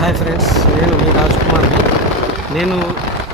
నేను మీ రాజ్కుమార్ని. నేను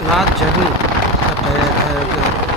నా జర్నీ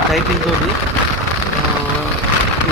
టైటిల్ తోటి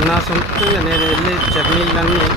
నా సొంతంగా నేను వెళ్ళే జర్నీలన్నీ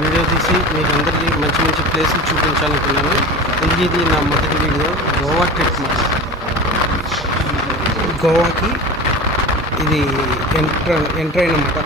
వీడియో తీసి మీకు అందరికీ మంచి మంచి ప్లేసులు చూపించాలనుకున్నాను. ఇది ఇది నా మొదటి వీడియో గోవా ట్రిప్ గోవాకి ఇది ఎంటర్ ఎంటర్ అయినమాట.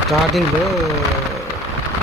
స్టార్టింగ్లో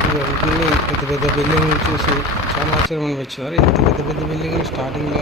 ఇవి పెద్ద పెద్ద బిల్డింగ్ చూసి చాలా ఆశ్చర్యం అనిపించినారు ఇంత పెద్ద పెద్ద బిల్డింగ్ స్టార్టింగ్లో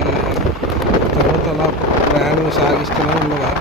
తర్వాత అలా ప్రయాణం సాగిస్తూనే ఉండగా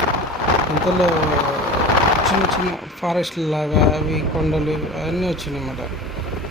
ఇంతలో చిన్న చిన్న ఫారెస్ట్ లాగా అవి కొండలు అవన్నీ వచ్చినాయి అన్నమాట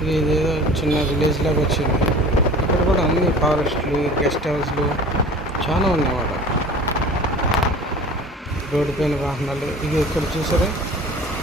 ఇది ఏదో చిన్న విలేజ్ లాగా వచ్చింది. ఇక్కడ కూడా అన్ని ఫారెస్ట్లు గెస్ట్ హౌస్లు చాలా ఉన్నాయన్నమాట. రోడ్డు పైన వాహనాలు ఇవి ఇక్కడ చూసారా?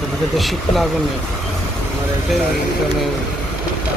పెద్ద పెద్ద షిప్ లాగా ఉన్నాయి. అంటే ఇంకా మేము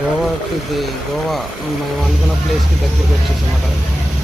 గోవాకి ఇది గోవా మేము అనుకున్న ప్లేస్కి దగ్గరికి వచ్చేసామట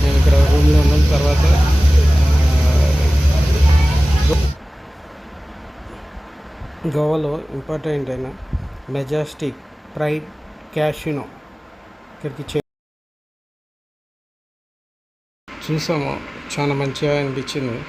మేము ఇక్కడ రూమ్లో ఉన్న. తర్వాత గోవాలో ఇంపార్టెంట్ అయిన మెజాస్టిక్ ప్రైడ్ క్యాషినో ఇక్కడికి చే చూసాము. చాలా మంచిగా అనిపించింది.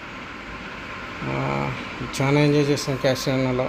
చాలా ఎంజాయ్ చేస్తాం క్యాషినోలో.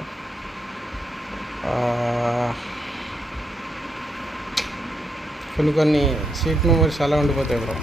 కొన్ని కొన్ని సీట్ మెంబర్స్ అలా ఉండిపోతాయి బ్రో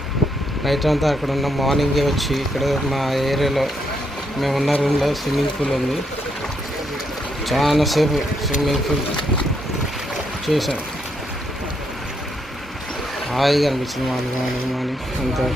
నైట్ అంతా అక్కడ ఉన్న మార్నింగే వచ్చి ఇక్కడ మా ఏరియాలో మేము ఉన్న రూమ్లో స్విమ్మింగ్ పూల్ ఉంది. చాలాసేపు స్విమ్మింగ్ పూల్ చేశాం. హాయిగా అనిపించింది మార్నింగ్ మార్నింగ్ మార్నింగ్. అంతా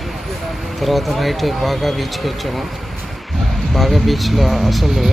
తర్వాత నైట్ బాగా బీచ్కి వచ్చాము. బాగా బీచ్లో అసలు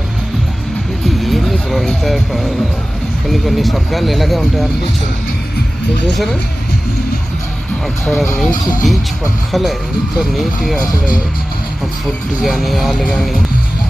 ఇది ఏంది బ్రో ఇంత కొన్ని కొన్ని స్వర్గాలు ఇలాగే ఉంటాయి అనిపించింది. మీరు చూసారా అక్కడ నుంచి బీచ్ పక్కలే ఎంత నీట్గా అసలు ఫుడ్ కానీ వాళ్ళు కానీ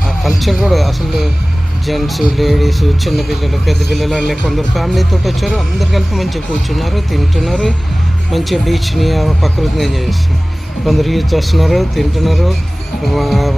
ఆ కల్చర్ కూడా అసలు జెంట్స్ లేడీస్ చిన్నపిల్లలు పెద్ద పిల్లలు అలా కొందరు ఫ్యామిలీతో వచ్చారు అందరు కలిపి మంచిగా కూర్చున్నారు తింటున్నారు మంచిగా బీచ్ని ప్రకృతిని ఎంజాయ్ చేస్తున్నారు. కొందరు యూజ్ చేస్తున్నారు తింటున్నారు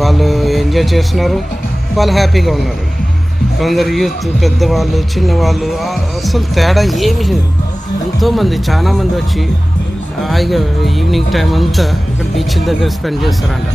వాళ్ళు ఎంజాయ్ చేస్తున్నారు వాళ్ళు హ్యాపీగా ఉన్నారు. కొందరు యూత్ పెద్దవాళ్ళు చిన్నవాళ్ళు అసలు తేడా ఏమి లేదు. ఎంతోమంది చాలామంది వచ్చి హాయిగా ఈవినింగ్ టైం అంతా ఇక్కడ బీచ్ దగ్గర స్పెండ్ చేస్తారంట.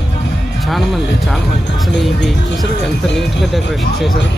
చాలామంది చాలామంది. చాలా మంది అసలు ఈ బీచ్ చూసారు? ఎంత నీట్గా డెకరేషన్ చేశారు.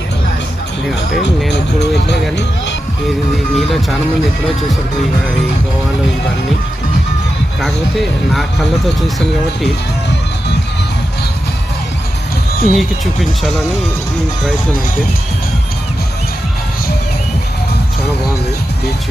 అంటే నేను ఇప్పుడు వెళ్ళా కానీ ఇది మీలో చాలామంది ఎప్పుడో చూసారు ఈ గోవాలో ఇవన్నీ. కాకపోతే నా కళ్ళతో చూసాను కాబట్టి మీకు చూపించాలని ఈ ప్రయత్నం అయితే చాలా బాగుంది బీచ్.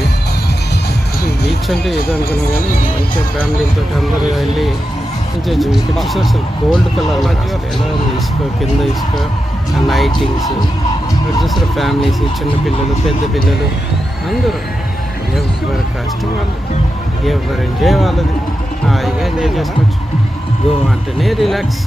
బీచ్ అంటే ఏదో అనుకున్నాం కానీ మంచిగా ఫ్యామిలీతో అందరూ వెళ్ళి మంచిగా ఇక్కడ చూస్తే అసలు గోల్డ్ కలర్ ఎలా ఉంది? ఇసుక కింద ఇసుక లైటింగ్స్ ఇక్కడ చూస్తారు ఫ్యామిలీస్ చిన్న పిల్లలు పెద్ద పిల్లలు అందరూ. ఎవరి కష్టం వాళ్ళు ఎవరు ఎంజాయ్ వాళ్ళది? హాయిగా ఎంజాయ్ చేసుకోవచ్చు. గోవా అంటేనే రిలాక్స్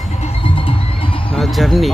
నా జర్నీ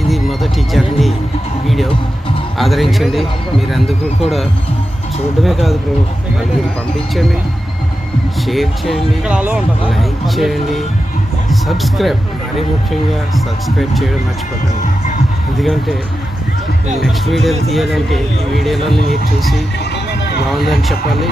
ఇది మొదటి జర్నీ వీడియో. ఆదరించండి. మీరు అందుకు కూడా చూడడమే కాదు బ్రో. మీరు పంపించండి షేర్ చేయండి లైక్ చేయండి. సబ్స్క్రైబ్ మరీ ముఖ్యంగా సబ్స్క్రైబ్ చేయడం మర్చిపోకండి. ఎందుకంటే నేను నెక్స్ట్ వీడియోలు తీయాలంటే ఈ వీడియోలన్నీ మీరు చూసి బాగుందని చెప్పాలి.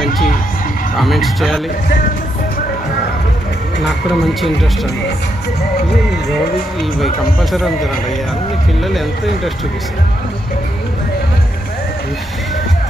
మంచి కామెంట్స్ చేయాలి. నాకు కూడా మంచి ఇంట్రెస్ట్ అండి. గోవికి ఇవి కంపల్సరీ అంటారండి అన్ని పిల్లలు ఎంతో ఇంట్రెస్ట్ చూపిస్తారు?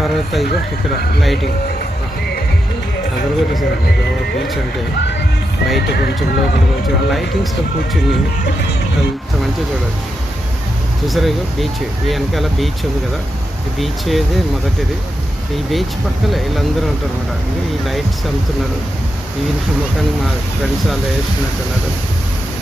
తర్వాత ఇగో ఇక్కడ లైటింగ్ అందరు కూడా చూసారండి. గోవా బీచ్ అంటే బయట కొంచెం లోపల కొంచెం ఆ లైటింగ్స్తో కూర్చుని అంత మంచిగా చూడాలి చూసారా ఇగో బీచ్ ఈ వెనకాల బీచ్ ఉంది కదా. ఈ బీచ్ ఏది? మొదటిది. ఈ బీచ్ పక్కలే వీళ్ళందరూ ఉంటారు అనమాట ఈ లైట్స్ అమ్ముతున్నారు ఇవి నా ముఖాన్ని మా ఫ్రెండ్స్ వాళ్ళు వేస్తున్నట్టున్నారు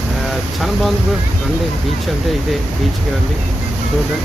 ఆ, చాలా బాగుంది బ్రో రండి బీచ్ అంటే ఇదే బీచ్కి రండి చూడండి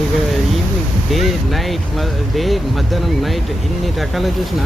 ఇంకా ఈవినింగ్ డే నైట్ డే మధ్యాహ్నం నైట్ ఇన్ని రకాలు చూసినా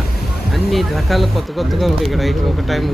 అన్ని రకాల కొత్త కొత్తగా ఉంటాయి ఇక్కడ. ఇటు ఒక టైం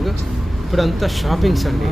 ఇప్పుడు అంతా షాపింగ్స్ అండి.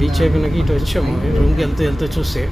బీచ్ అయిపోయినాక ఇటు వచ్చాము. రూమ్కి వెళ్తూ వెళ్తూ చూస్తే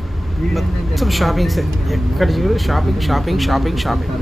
మొత్తం షాపింగ్స్ ఎక్కడ చూడు షాపింగ్ షాపింగ్ షాపింగ్ షాపింగ్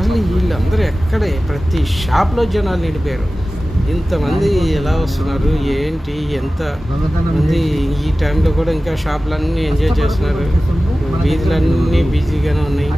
అసలు వీళ్ళందరూ ఎక్కడ ప్రతి షాప్లో జనాలు నిండిపోయారు ఇంతమంది ఎలా వస్తున్నారు? ఏంటి? ఎంత మంది ఈ టైంలో కూడా ఇంకా షాపులన్నీ ఎంజాయ్ చేస్తున్నారు. వీధులన్నీ బిజీగానే ఉన్నాయి.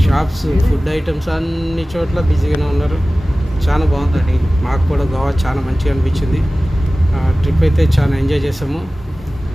షాప్స్ ఫుడ్ ఐటమ్స్ అన్ని చోట్ల బిజీగానే ఉన్నారు. చాలా బాగుందండి. మాకు కూడా గోవా చాలా మంచిగా అనిపించింది. ట్రిప్ అయితే చాలా ఎంజాయ్ చేసాము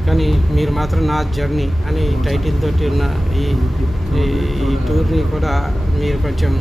కానీ మీరు మాత్రం నా జర్నీ అని టైటిల్ తోటి ఉన్న ఈ- ఈ టూర్ని కూడా మీరు కొంచెం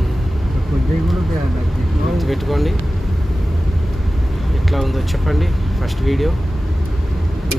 గుర్తుపెట్టుకోండి. ఎట్లా ఉందో చెప్పండి ఫస్ట్ వీడియో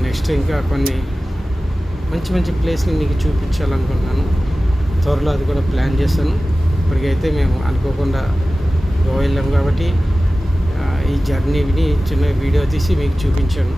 నెక్స్ట్ ఇంకా కొన్ని మంచి మంచి ప్లేస్ని మీకు చూపించాలనుకుంటున్నాను. త్వరలో అది కూడా ప్లాన్ చేస్తాను. ఇప్పటికైతే మేము అనుకోకుండా గోవా వెళ్ళాం కాబట్టి ఈ జర్నీని చిన్న వీడియో తీసి మీకు చూపించాను.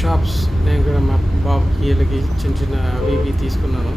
షాప్స్ నేను కూడా మా బాబుకి వీళ్ళకి చిన్న చిన్న అవి ఇవి తీసుకున్నాను.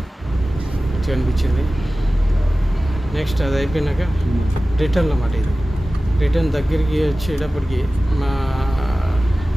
మంచిగా అనిపించింది. నెక్స్ట్ అది అయిపోయినాక రిటర్న్ అన్నమాట ఇది. రిటర్న్ దగ్గరికి వచ్చేటప్పటికి మా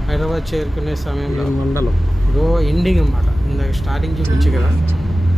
హైదరాబాద్ చేరుకునే సమయంలో మండలం. గోవా ఎండింగ్ అన్నమాట. ఇందాక స్టార్టింగ్ చూపించు కదా.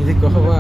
ఇది గోవా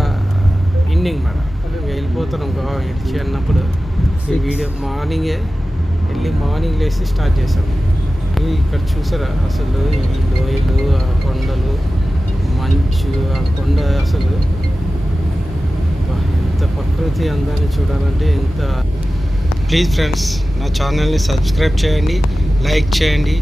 ఎండింగ్ అన్నమాట. వెళ్ళిపోతున్నాం గోవా ఇడిచి అన్నప్పుడు. ఈ వీడియో మార్నింగే వెళ్ళి మార్నింగ్ లేసి స్టార్ట్ చేసాం ఇది ఇక్కడ చూసారా? అసలు ఈ లోయలు ఆ కొండలు మంచు ఆ కొండ అసలు. ఎంత ప్రకృతి అందాన్ని చూడాలంటే ఎంత ప్లీజ్ ఫ్రెండ్స్ నా ఛానల్ని సబ్స్క్రైబ్ చేయండి లైక్ చేయండి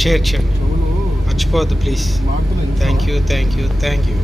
షేర్ చేయండి. మర్చిపోవద్దు please thank you thank you thank you